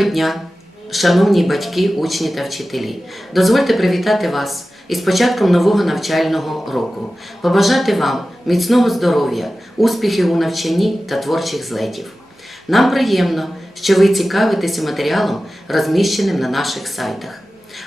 Доброго дня, шановні батьки, учні та вчителі. Дозвольте привітати вас із початком нового навчального року, побажати вам міцного здоров'я, успіхів у навчанні та творчих злетів. Нам приємно, що ви цікавитеся матеріалом, розміщеним на наших сайтах.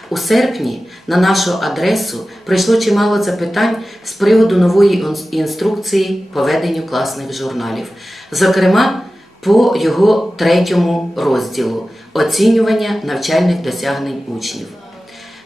У серпні на нашу адресу прийшло чимало запитань з приводу нової інструкції по веденню класних журналів, зокрема по його третьому розділу оцінювання навчальних досягнень учнів.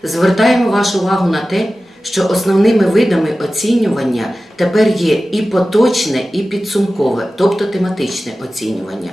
Звертаємо вашу увагу на те, що основними видами оцінювання тепер є і поточне, і підсумкове, тобто тематичне оцінювання.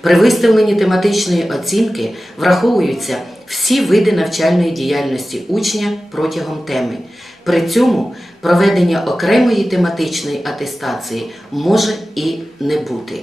При виставленні тематичної оцінки враховуються всі види навчальної діяльності учня протягом теми. При цьому проведення окремої тематичної атестації може і не бути.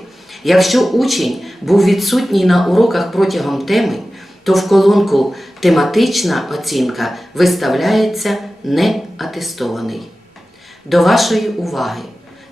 Якщо учень був відсутній на уроках протягом теми, то в колонку тематична оцінка виставляється не атестований. До вашої уваги,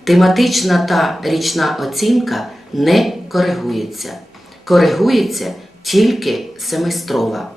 тематична та річна оцінка не коригується. Коригується тільки семестрова.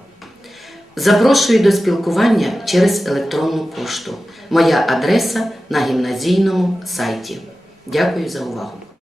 Запрошую до спілкування через електронну пошту. Моя адреса на гімназійному сайті. Дякую за увагу.